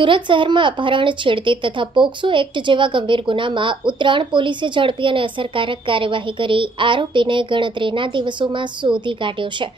સુરત શહેરમાં અપહરણ, છેડતી તથા પોક્સો એક્ટ જેવા ગંભીર ગુનામાં ઉત્તરાયણ પોલીસે ઝડપી અને અસરકારક કાર્યવાહી કરી આરોપીને ગણતરીના દિવસોમાં શોધી કાઢ્યો છે.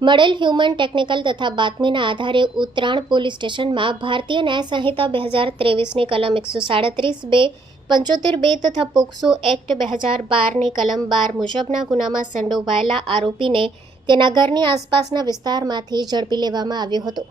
મળેલ હ્યુમન ટેકનિકલ તથા બાતમીના આધારે ઉત્તરાયણ પોલીસ સ્ટેશનમાં ભારતીય ન્યાય સંહિતા બે હજાર ત્રેવીસની કલમ એકસો સાડત્રીસ બે, પંચોતેર બે તથા પોક્સો એક્ટ બે હજાર બારની કલમ બાર મુજબના ગુનામાં સંડોવાયેલા આરોપીને તેના ઘરની આસપાસના વિસ્તારમાંથી ઝડપી લેવામાં આવ્યો હતો.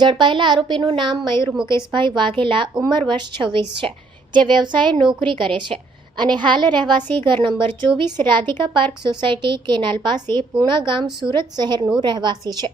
ઝડપાયેલા આરોપીનું નામ મયુર મુકેશભાઈ વાઘેલા ઉંમર વર્ષ છવ્વીસ છે, જે વ્યવસાય નોકરી કરે છે. અને હાલ રહેવાસી ઘર નંબર ચોવીસ રાધિકા પાર્ક સોસાયટી કેનાલ પાસે પૂણા ગામ સુરત શહેરનું રહેવાસી છે.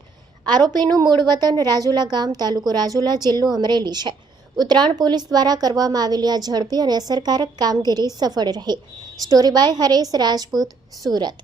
આરોપીનું મૂળ વતન રાજુલા ગામ તાલુકો રાજુલા જિલ્લો અમરેલી છે. ઉત્તરાયણ પોલીસ દ્વારા કરવામાં આવેલી આ ઝડપી અને અસરકારક કામગીરી સફળ રહી. Story by Haresh Rajput, Surat.